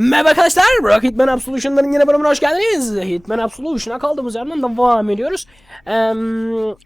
Merhaba arkadaşlar, Rock Hitman Absolution'ların yeni bölümüne hoş geldiniz. Hitman Absolution'a kaldığımız yerden devam ediyoruz. Eee,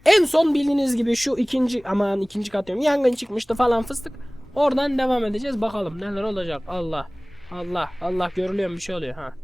en son bildiğiniz gibi şu ikinci, aman ikinci kat diyorum, yangın çıkmıştı falan fıstık. Oradan devam edeceğiz, bakalım neler olacak. Allah, Allah, Allah görülüyor bir şey oluyor ha.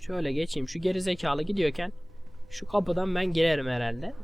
Şöyle geçeyim, şu geri zekalı gidiyorken şu kapıdan ben girerim herhalde.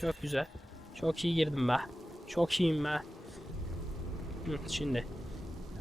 Çok güzel. Çok iyi girdim be. Çok iyiyim be. Şimdi.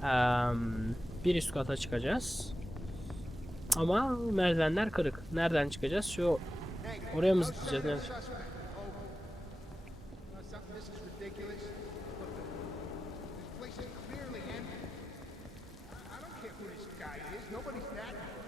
Em, bir üst kata çıkacağız. Ama merdivenler kırık. Nereden çıkacağız? Şu oraya mı zıplayacağız? That.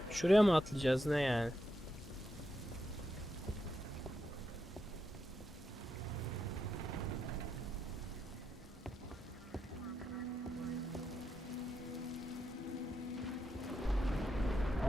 Şuraya mı atlayacağız? Ne yani?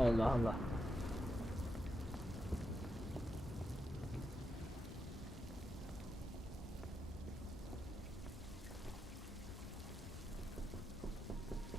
Allah Allah.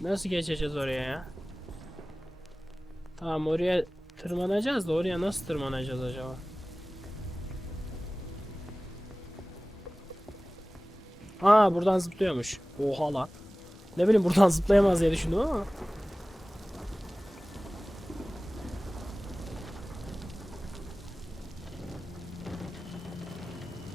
Nasıl geçeceğiz oraya ya? Tamam oraya tırmanacağız da oraya nasıl tırmanacağız acaba? Aa buradan zıplıyormuş. Oha lan. Ne bileyim buradan zıplayamaz diye düşündüm ama.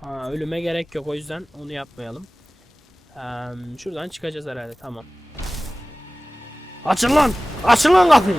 Ha ölüme gerek yok o yüzden onu yapmayalım. Eee, şuradan çıkacağız herhalde tamam. Açın lan! Açın lan kapıyı!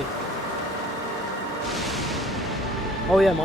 Oyama.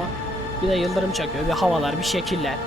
Bir de yıldırım çakıyor. Bir havalar, bir şekiller.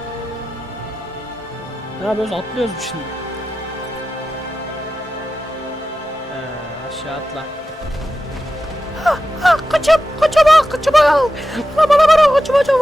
Ne yapıyoruz? Atlıyoruz mu şimdi? Ee, aşağı atla. Kaçım, kaçama. Bana bana, kaçama, kaçama.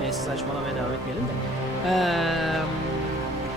Neyse saçmalamaya devam etmeyelim de. Ee,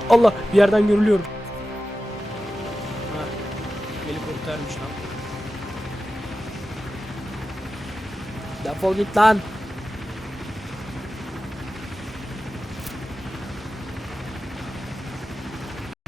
Allah, bir yerden görülüyorum. Ha, helikoptermiş lan. Defol git lan.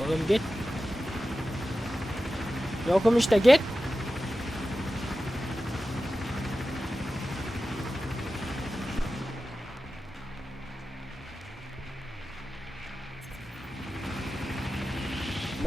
Oğlum git. Yokum işte git.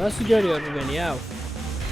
Nasıl görüyor bu beni ya?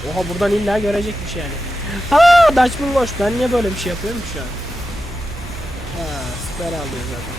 Oha buradan illa görecekmiş yani. Ha, Dutchman boş. Ben niye böyle bir şey yapıyorum şu an? Ha, süper alıyor zaten.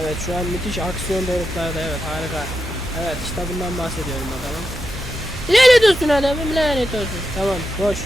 Evet şu an müthiş aksiyon doruklarda evet harika. Evet işte bundan bahsediyorum bakalım. Lanet olsun adamım lanet olsun. Tamam boş.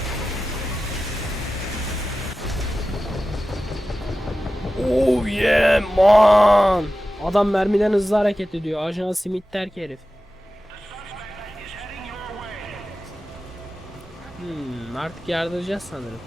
Oh yeah man. Adam mermiden hızlı hareket ediyor. Ajan Smith terk herif. Hmm, artık yardıracağız sanırım.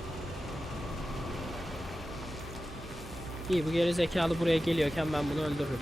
İyi bu geri zekalı buraya geliyorken ben bunu öldürürüm.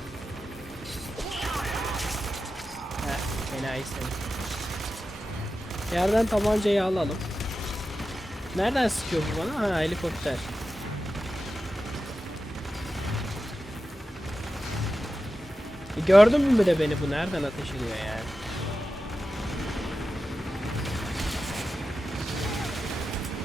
Heh, enayi seni. Yerden tabancayı alalım. Nereden sıkıyor bu bana? Ha helikopter. E, gördün mü de beni bu nereden ateş ediyor yani?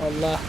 Allah.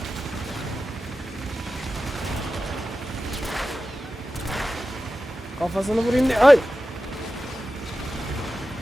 Kafasını vurayım diye. Ay.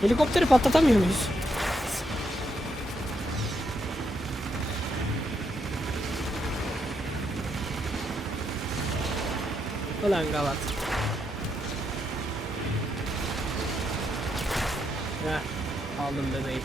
Helikopteri patlatamıyor muyuz? Ulan gavat. Aldım bebeği.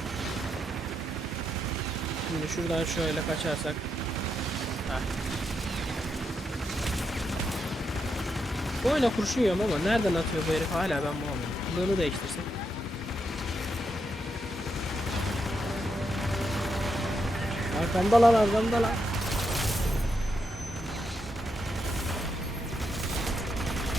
Şimdi şuradan şöyle kaçarsak. Heh. Bu oyuna kurşun yiyorum ama nereden atıyor bu herif hala ben bulamadım. Kılığını değiştirsek. Arkamda lan arkamda lan.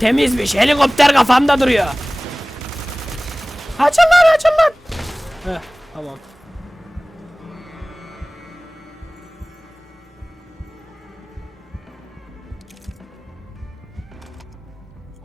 Temizmiş helikopter kafamda duruyor. Açın lan açın lan. Heh tamam.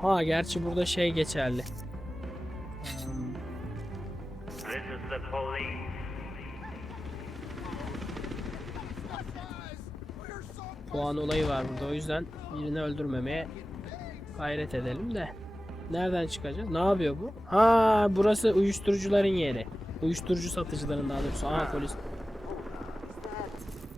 Ha gerçi burada şey geçerli. Puan olayı var burada o yüzden birini öldürmemeye gayret edelim de. Nereden çıkacağız? Ne yapıyor bu? Ha burası uyuşturucuların yeri. Uyuşturucu satıcıların daha doğrusu. Aha polis.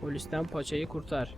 Polisten paçayı kurtar.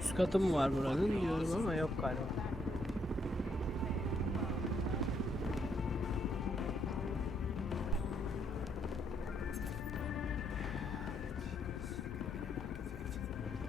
Üst katı mı var buranın diyorum ama yok galiba.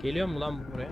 Geliyor mu lan bu buraya?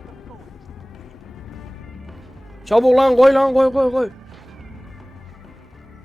Çabuk lan koy lan koy koy koy.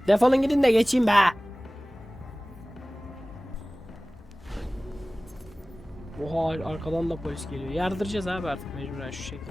Defolun gidin de geçeyim be. Oha arkadan da polis geliyor. Yardıracağız abi artık mecburen şu şekilde.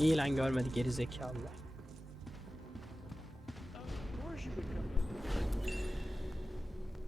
İyi lan görmedi geri zekalılar.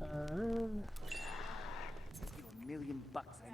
Aa.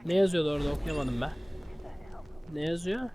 Ne yazıyordu orada okuyamadım ben. Ne yazıyor?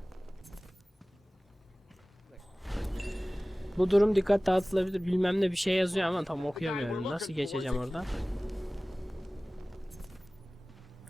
Bu durum dikkat dağıtılabilir bilmem ne bir şey yazıyor ama tam okuyamıyorum. Nasıl geçeceğim oradan?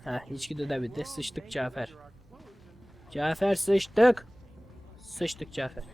Heh içgüdü de bitti. Sıçtık Cafer. Cafer sıçtık. Sıçtık Cafer.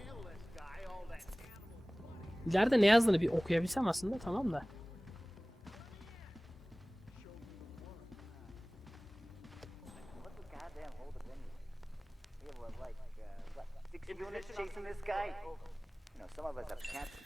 İleride ne yazdığını bir okuyabilsem aslında tamam da.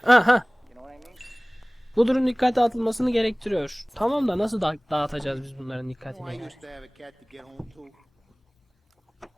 Aha. Bu durum dikkat dağıtılmasını gerektiriyor. Tamam da nasıl da- dağıtacağız biz bunların dikkatini?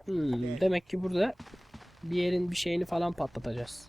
Hmm, demek ki burada bir yerin bir şeyini falan patlatacağız.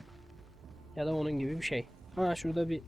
Ya da onun gibi bir şey. Ha şurada bir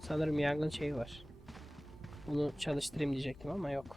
sanırım yangın şeyi var. Bunu çalıştırayım diyecektim ama yok.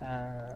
Ha.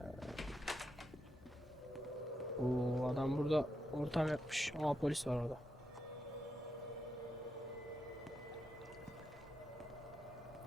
Oo, adam burada ortam yapmış. Aa polis var orada.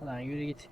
Lan yürü git.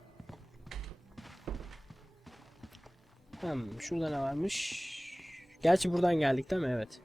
Hmm, şurada ne varmış? Gerçi buradan geldik değil mi? Evet.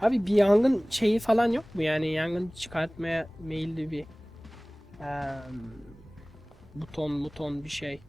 Abi bir yangın şeyi falan yok mu? Yani yangın çıkartmaya meyilli bir em, buton buton bir şey.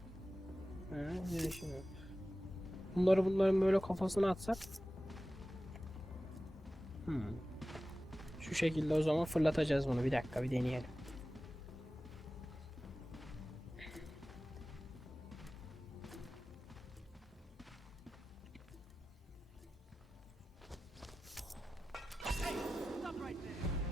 Bunları bunların böyle kafasına atsak. Hmm. Şu şekilde o zaman fırlatacağız bunu. Bir dakika bir deneyelim.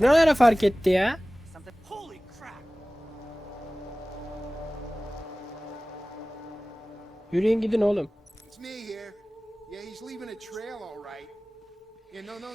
Ne ara fark etti ya?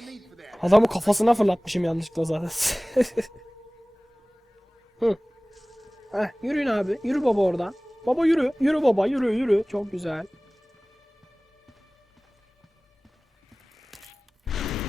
Need for that. Adamı kafasına fırlatmışım yanlışlıkla zaten. Hı. Heh, yürüyün abi. Yürü baba oradan. Baba yürü. Yürü baba yürü yürü. Çok güzel.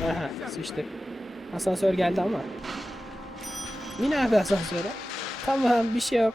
Aha sıçtık. Asansör geldi ama. Yine abi asansöre. Tamam bir şey yok.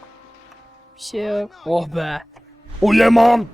Bir şey yok. Oh be. Uleman.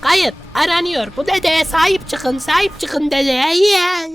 Kayıt aranıyor. Bu dedeye sahip çıkın. Sahip çıkın dedeye. Yeah.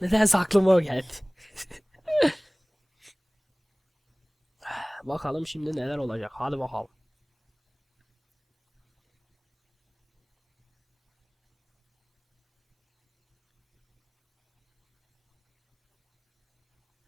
Nedense aklıma o geldi. bakalım şimdi neler olacak. Hadi bakalım.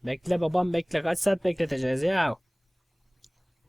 Bekle babam bekle. Kaç saat bekleteceğiz ya?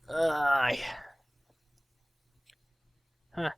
Ay. Ha.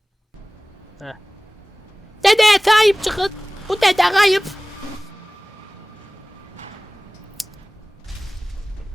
Ha. Dedeye sahip çıkın. Bu dede kayıp.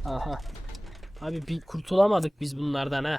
Aha. Abi bir kurtulamadık biz bunlardan ha.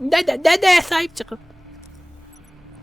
Dede, dedeye sahip çıkın.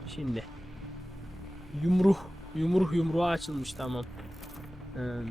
Şimdi. Yumruh. Yumruh yumruğa açılmış tamam. Hmm.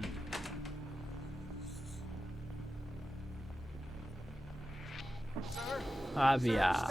Abi ya.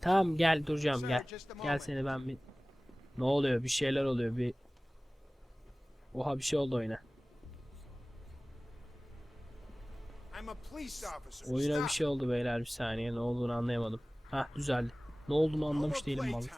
Tamam gel duracağım gel. Gel seni ben bir... Ne oluyor? Bir şeyler oluyor bir... Oha bir şey oldu oyuna. Oyuna bir şey oldu beyler bir saniye. Ne olduğunu anlayamadım. Hah düzeldi. Ne olduğunu anlamış değilim vallahi.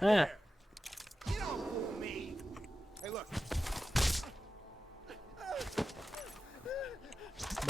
He.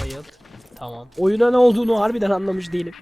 Bayıldı. Tamam. Oyuna ne olduğunu harbiden anlamış değilim.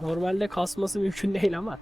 Normalde kasması mümkün değil ama.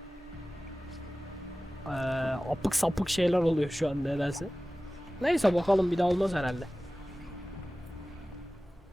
Ee, apık sapık şeyler oluyor şu an nedense. Neyse bakalım bir daha olmaz herhalde.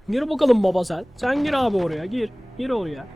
Gir bakalım baba sen. Sen gir abi oraya gir. Gir oraya.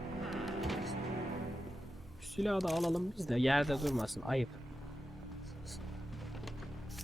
Silahı da alalım biz de yerde durmasın ayıp.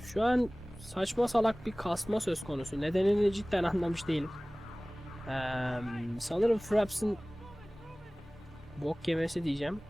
Şu an saçma salak bir kasma söz konusu. Nedenini cidden anlamış değilim. Sanırım Fraps'ın bok yemesi diyeceğim.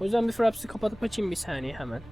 O yüzden bir Fraps'ı kapatıp açayım bir saniye hemen.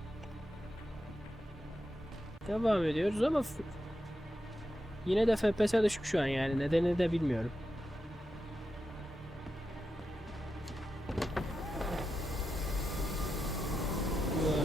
Devam ediyoruz ama yine de FPS düşük şu an yani nedeni de bilmiyorum.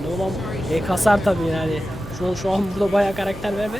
Ne olan e, kasar tabii yani. Şu şu an burada bayağı karakter var ve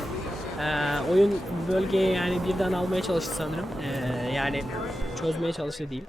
ee, oyun bölgeye yani birden almaya çalıştı sanırım. Ee, yani çözmeye çalıştı değil.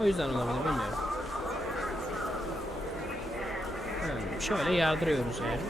O yüzden olabilir bilmiyorum. Evet, şöyle yardırıyoruz yani.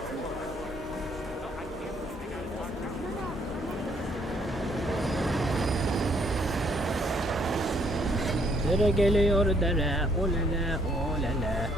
Dere geliyor dere, olele olele.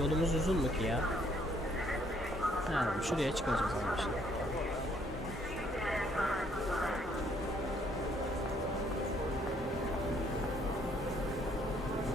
Yolumuz uzun mu ki ya? Ha, şuraya çıkacağız ama şimdi.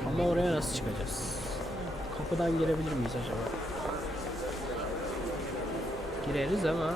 Ama oraya nasıl çıkacağız? Kapıdan girebilir miyiz acaba? Gireriz ama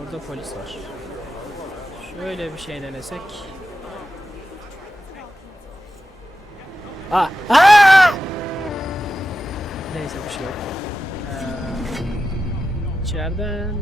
orada polis var. Şöyle bir şey denesek. Aa! Aa! Neyse bir şey yok. Ee, içeriden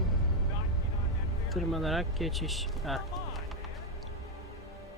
tırmanarak geçiş. Ha.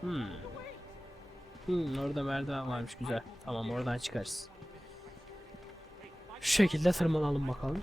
Hmm. Hmm, orada merdiven varmış güzel. Tamam oradan çıkarız. Şu şekilde tırmanalım bakalım.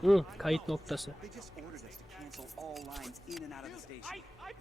Hmm, kayıt noktası.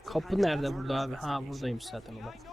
Kapı nerede burada abi? Ha buradaymış zaten tracks.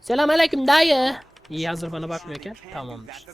Selamünaleyküm dayı. İyi hazır bana bakmıyorken. Tamamdır.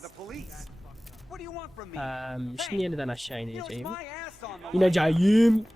Give that to the police. What do you want from me? Eee, şimdi yeniden aşağı ineceğim. İneceğim.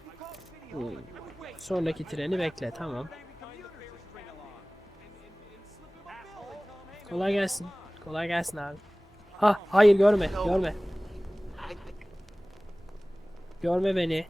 Hmm. Sonraki treni bekle tamam. Kolay gelsin. Kolay gelsin abi. Ha hayır görme görme. Görme beni. I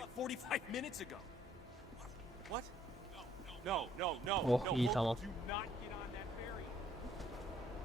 left 45 minutes ago. What? No, no, no, Oh, iyi, tamam. Do not get on that ferry.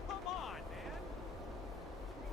Come on, man.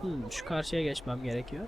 Hmm, şu karşıya geçmem gerekiyor.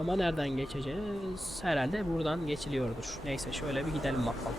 Ama nereden geçeceğiz? Herhalde buradan geçiliyordur. Neyse şöyle bir gidelim bakalım.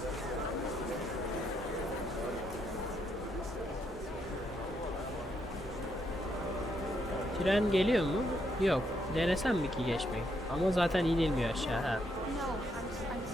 Tren geliyor mu? Yok. Denesem mi ki geçmeyi? Ama zaten inilmiyor aşağı. Ha.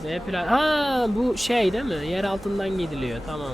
Ne plan? Ha bu şey değil mi? Yer altından gidiliyor. Tamam.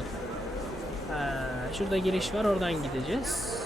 Ha, şurada giriş var. Oradan gideceğiz.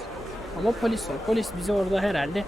Ama polis var. Polis bizi orada herhalde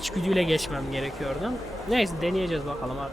içgüdüyle geçmem gerekiyor oradan. Neyse deneyeceğiz bakalım abi.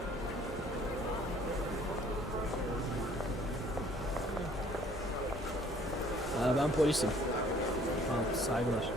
Ha, ben polisim. Tamam saygılar.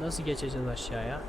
Nasıl geçeceğiz aşağıya?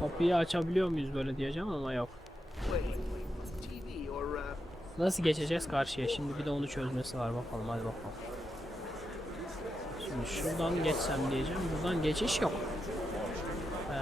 Kapıyı açabiliyor muyuz böyle diyeceğim ama yok. Nasıl geçeceğiz karşıya? Şimdi bir de onu çözmesi var bakalım hadi bakalım. Şimdi şuradan geçsem diyeceğim. Buradan geçiş yok. Eee,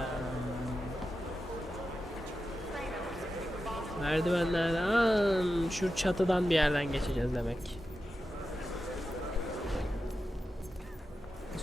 merdivenlerden şu çatıdan bir yerden geçeceğiz demek.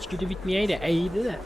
İçgüdü bitmeyeydi iyiydi de.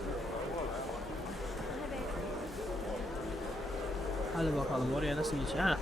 Hadi bakalım oraya nasıl geçeceğiz?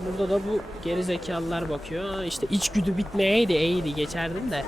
Burada da bu geri zekalılar bakıyor. İşte içgüdü bitmeyeydi iyiydi geçerdim de.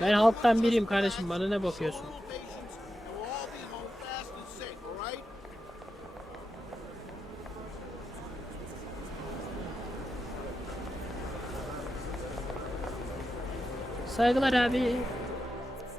Ben halktan biriyim kardeşim bana ne bakıyorsun? Saygılar abi.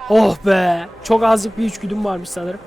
Oh be. Çok azıcık bir içgüdüm varmış sanırım.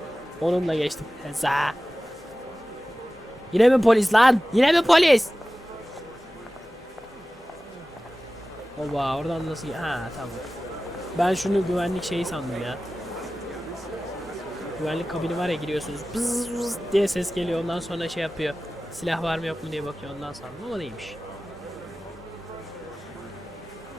Onunla geçtim. Heza. Yine mi polis lan? Yine mi polis? Oba oradan nasıl... Ha tamam. Ben şunu güvenlik şeyi sandım ya. Güvenlik kabini var ya giriyorsunuz. Bızz bızz diye ses geliyor. Ondan sonra şey yapıyor. Silah var mı yok mu diye bakıyor. Ondan sandım ama değilmiş.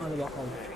Hadi bakalım.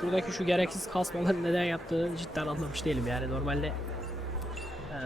Şuradaki şu gereksiz kasmaları neden yaptığını cidden anlamış değilim yani normalde eee,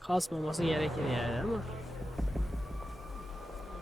kasmaması gerekir yani ama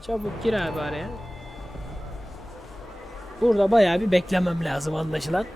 çabuk gir abi araya. Burada bayağı bir beklemem lazım anlaşılan.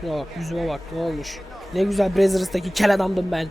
Şuna bak yüzüme bak ne olmuş. Ne güzel Brazzers'taki kel adamdım ben.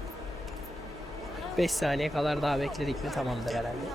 5 saniye kadar daha bekledik mi tamamdır herhalde.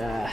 Ya.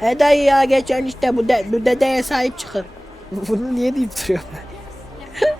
He dayı ya geçen işte bu, de, bu dedeye sahip çıkın. Bunu niye deyip duruyorum ben?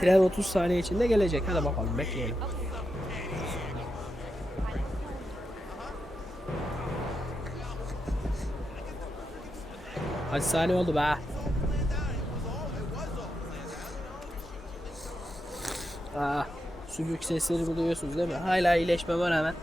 Tren 30 saniye içinde gelecek. Hadi bakalım bekleyelim. Kaç saniye oldu be? Aa, sümük sesleri duyuyorsunuz değil mi? Hala iyileşmeme rağmen.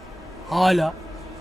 Hala.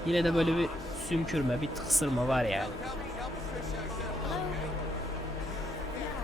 Yine de böyle bir sümkürme, bir tıksırma var yani.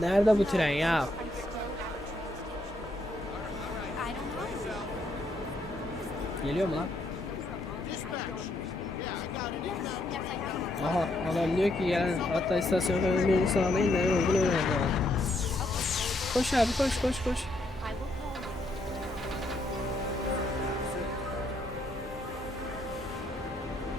Nerede bu tren ya? Geliyor mu lan? Aha adam diyor ki yani hatta istasyonda ölmeyi sağlayın neler olduğunu öğrenin. Koş abi koş koş koş.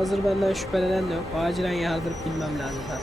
Hazır benden şüphelenen de yok. Acilen yardırıp bilmem lazım. Ha.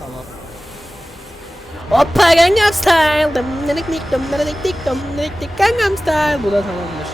Tamam. Hoppa Gangnam Style. Dım dedik dik dım dedik dik dım dedik dik Gangnam Style. Bu da tamamdır.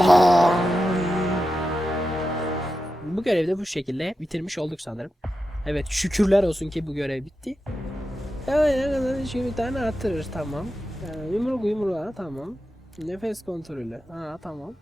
Bam. Bu görevi de bu şekilde bitirmiş olduk sanırım. Evet şükürler olsun ki bu görev bitti. Evet şimdi bir tane attırır tamam. Ee, yumruk yumruğa tamam. Nefes kontrolü. Ha tamam.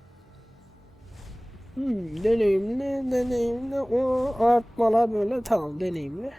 Hmm, deneyimli deneyimli o artmalar böyle tamam deneyimli.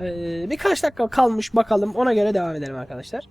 Ee, birkaç dakika kalmış bakalım ona göre devam edelim arkadaşlar.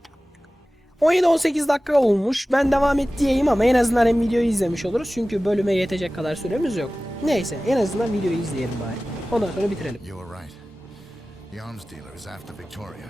17-18 dakika olmuş. Ben devam et diyeyim ama en azından hem videoyu izlemiş oluruz. Çünkü bölüme yetecek kadar süremiz yok. Neyse en azından videoyu izleyelim bari. Ondan sonra bitirelim. You were right. The arms dealer is after Victoria.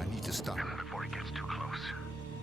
I need to stop him before he gets too.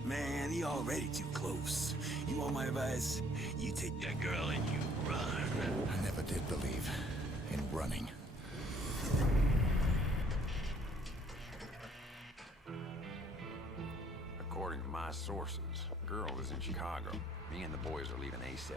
Man, he already too close. You want my advice? You take that girl and you run. I never did believe in running. According to my sources, the girl is in Chicago. Me and the boys are leaving ASAP.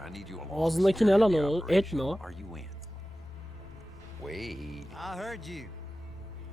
I need you along. with Ağzındaki ne lan security o? Et operation. mi o? Are you in? Wade. I heard you.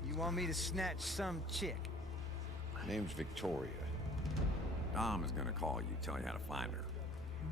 You want me to snatch some chick? My name's Victoria. Dom is gonna call you, tell you how to find her.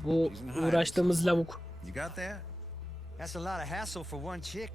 Bu uğraştığımız lavuk. You got that? That's a lot of hassle for one chick.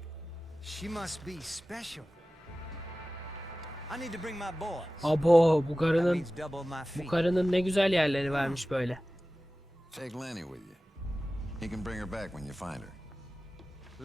She must be special. I need to bring my boys. Abo bu karının bu karının ne güzel yerleri varmış böyle. Take Lenny with you. He can bring her back when you find her.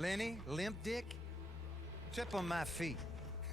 Lenny, limp dick, triple my fee.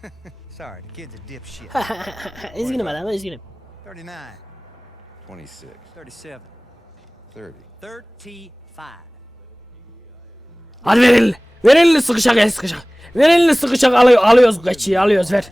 Sorry, the kid's a dipshit. üzgünüm adam üzgünüm. 39, 26, 37, 30. 35. Hadi ver elini. Ver elini sıkışak el sıkışak. Ver elini sıkışak alıyor, alıyoruz kaçıyı alıyoruz ver.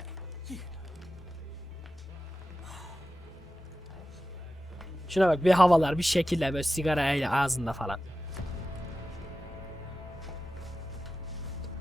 Şuna bak bir havalar bir şekiller böyle sigarayla ağzında falan.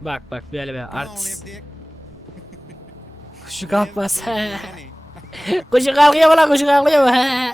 Bak bak böyle bir artist. Kuşu kalkmaz. Kuşu kalkıyor mu lan kuşu kalkıyor mu? He.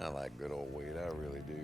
I like good old Wade, I really do.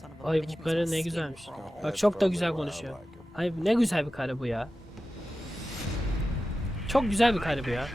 Son of a Ay bu karı ne güzelmiş. Bak çok da güzel konuşuyor. Ay ne güzel bir karı bu ya. Çok güzel bir karı bu ya.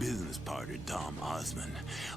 business partner Dom Osman,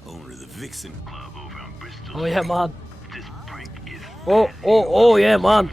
owner of the Vixen Club over on Bristol. Oh yeah man. This prick is Oh oh oh yeah man.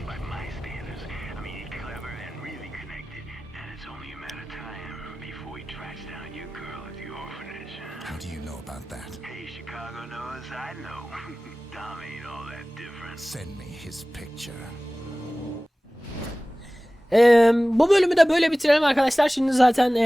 Ee, bu bölümü de böyle bitirelim arkadaşlar. Şimdi zaten ee,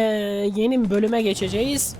yeni bir bölüme geçeceğiz.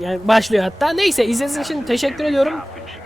Yani başlıyor hatta. Neyse izlediğiniz için teşekkür ediyorum.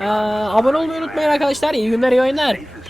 Ee, abone olmayı unutmayın arkadaşlar. İyi günler, iyi oyunlar.